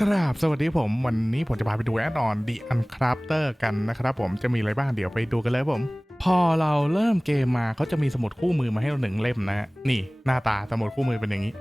กราบสวัสดีผม วันนี้ผมจะพาไปดูแอดออนดีอันคราฟเตอร์กันนะครับผมจะมีอะไรบ้างเดี๋ยวไปดูกันเลยผม พอเราเริ่มเกมมาเขาจะมีสมุดคู่มือมาให้เราหนึ่งเล่มนะ นี่หน้าตาสมุดคู่มือเป็นอย่างนี้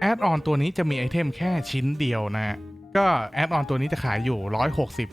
แอดออนตัวนี้จะมีไอเทมแค่ชิ้นเดียวนะฮะก็แอดออนตัวนี้จะขายอยู่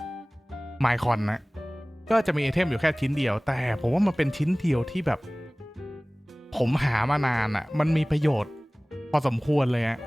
160ไมคอนนะ ก็จะมีไอเทมอยู่แค่ชิ้นเดียว แต่ผมว่ามันเป็นชิ้นเดียวที่แบบ ผมหามานานอะ่ะ มันมีประโยชน์ พอสมควรเลยอะ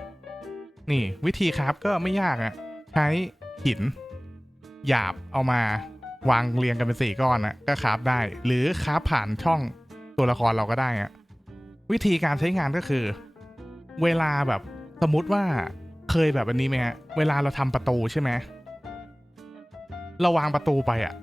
นี่วิธีครับก็ไม่ยากอะ่ะใช้หิน หยาบเอามาวางเรียงกันเป็นสี่ก้อนนะก็คราฟได้ หรือคราฟผ่านช่องตัวละครเราก็ได้อะวิธีการใช้งานก็คือ เวลาแบบสมมติว่าเคยแบบอันนี้ไหมฮะเวลาเราทำประตูใช่ไหมเราวางประตูไปอะ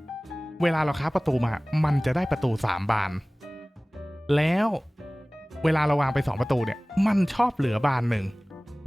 เวลาเราคราประตูมา มันจะได้ประตูสามบาน แล้วเวลาเราวางไปสองประตูเนี่ย มันชอบเหลือบานหนึ่ง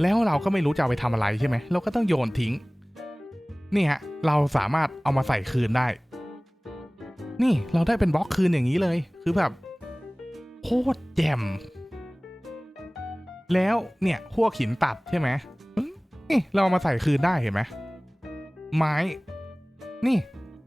แล้วเราก็ไม่รู้จะเอาไปทำอะไรใช่ไหมเราก็ต้องโยนทิ้ง นี่ฮะ เราสามารถเอามาใส่คืนได้ นี่เราได้เป็นบล็อกคืนอย่างนี้เลย คือแบบโคตรแจ่มแล้วเนี่ยพวกหินตัดใช่ไหมนี่เราเอามาใส่คืนได้เห็นไหมไม้ นี่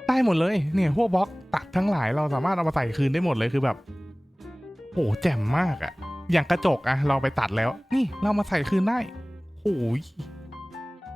ได้หมดเลย เนี่ยพวกบล็อกตัดทั้งหลายเราสามารถเอามาใส่คืนได้หมดเลยคือแบบโหแจ่มมากอะอย่างกระจกอะเราไปตัดแล้ว นี่เรามาใส่คืนได้ โอ้ย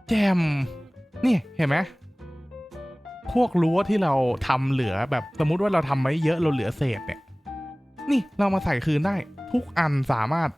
แจมนี่เห็นไหมพวกรั้วที่เราทำเหลือแบบสมมุติว่าเราทำไว้เยอะเราเหลือเศษเนี่ย นี่เรามาใส่คืนได้ ทุกอันสามารถ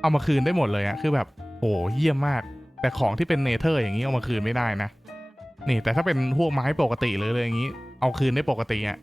เอามาคืนได้หมดเลยอะคือแบบโอ้เยี่ยมมาก แต่ของที่เป็นเนเธอร์อย่างนี้เอามาคืนไม่ได้นะ นี่ แต่ถ้าเป็นพวกไม้ปกติหรืออะไรอย่างนี้ เอาคืนได้ปกติอะ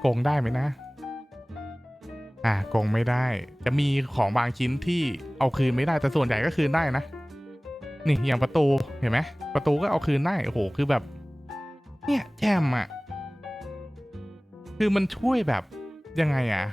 โกงได้ไหมนะ อ่าโกงไม่ได้ จะมีของบางชิ้นที่เอาคืนไม่ได้แต่ส่วนใหญ่ก็คืนได้นะ นี่อย่างประตูเห็นไหมประตูก็เอาคืนได้โอ้โหคือแบบ เนี่ยแจมอะ่ะ คือมันช่วยแบบยังไงอะ่ะ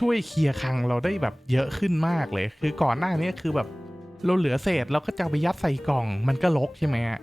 ช่วยเคลียร์คังเราได้แบบเยอะขึ้นมากเลย คือก่อนหน้านี้คือแบบเราเหลือเศษเราก็จะไปยัดใส่กล่อง มันก็ลกใช่ไหมฮะ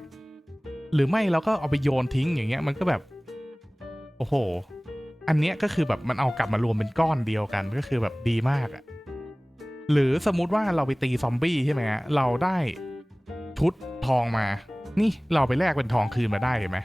หรือไม่เราก็เอาไปโยนทิ้งอย่างเงี้ย มันก็แบบ โอ้โห อันเนี้ยก็คือแบบมันเอากลับมารวมเป็นก้อนเดียวกันก็คือแบบดีมากอะหรือสมมุติว่าเราไปตีซอมบี้ใช่ไหมฮะเราได้ชุดทองมา นี่เราไปแลกเป็นทองคืนมาได้เห็นไหม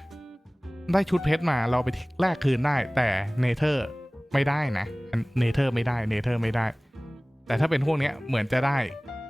ได้ชุดเพชรมาเราไปแลกคืนได้ แต่เนเธอร์ไม่ได้นะเนเธอร์ไม่ได้เนเธอร์ไม่ได้ แต่ถ้าเป็นพวกเนี้ยเหมือนจะได้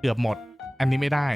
เกือบหมด อันนี้ไม่ได้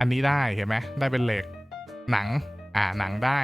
อันนี้ได้เห็นไหมได้เป็นเหล็ก หนัง อ่าหนังได้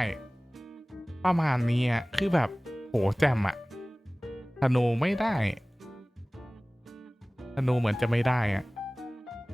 ประมาณนี้อะคือแบบ หแจมอะธนูไม่ได้ธนูเหมือนจะไม่ได้อะ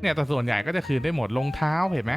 เนี่ยแต่ส่วนใหญ่ก็จะคืนได้หมดรองเท้าเห็นไหม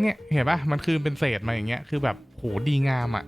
เนี่ยเห็นปะมันคืนเป็นเศษมาอย่างเงี้ยคือแบบโหดีงามอะ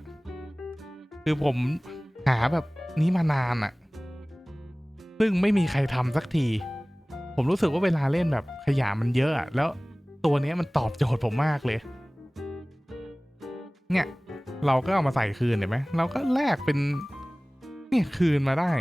คือผมหาแบบนี้มานานอะ ซึ่งไม่มีใครทำสักที ผมรู้สึกว่าเวลาเล่นแบบขยะมันเยอะอะแล้วตัวนี้มันตอบโจทย์ผมมากเลย เนี่ย เราก็เอามาใส่คืนเห็นไหมเราก็แลกเป็นเนี่ยคืนมาได้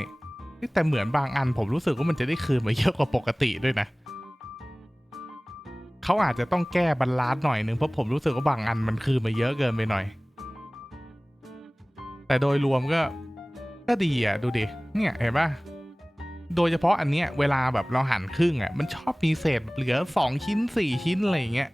แต่เหมือนบางอันผมรู้สึกว่ามันจะได้คืนมาเยอะกว่าปกติด้วยนะเขาอาจจะต้องแก้บรรลัดหน่อยนึงเพราะผมรู้สึกว่าบางอันมันคืนมาเยอะเกินไปหน่อย แต่โดยรวมก็ก็ดีอะดูดิเนี่ยเห็นปะโดยเฉพาะอันเนี้ยเวลาแบบเราหั่นครึ่งอะมันชอบมีเศษเหลือสองชิ้นสี่ชิ้นอะไรอย่างเงี้ย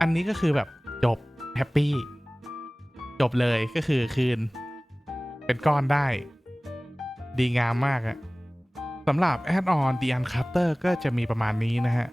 อันนี้ก็คือแบบจบแฮปปี้ จบเลยก็คือคืน เป็นก้อนได้ ดีงามมากอะสำหรับแอดออนดีอันคัตเตอร์ก็จะมีประมาณนี้นะฮะ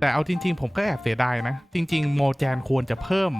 แต่เอาจริง ๆ ผมก็แอบเสียดายนะ จริง ๆ โมแจนควรจะเพิ่ม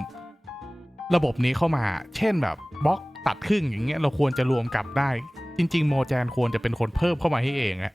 ระบบนี้เข้ามา เช่นแบบบล็อกตัดครึ่งอย่างเงี้ยเราควรจะรวมกลับได้ จริง ๆ โมแจนควรจะเป็นคนเพิ่มเข้ามาให้เองอะ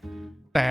แต่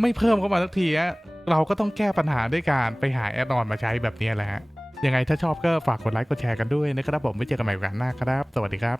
ไม่เพิ่มเข้ามาสักทีอะเราก็ต้องแก้ปัญหาด้วยการไปหาแอดออนมาใช้แบบนี้แหละฮะ ยังไงถ้าชอบก็ฝากกดไลค์กดแชร์กันด้วยนะครับผมไว้เจอกันใหม่โอกาสหน้าครับ สวัสดีครับ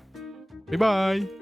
บ๊ายบาย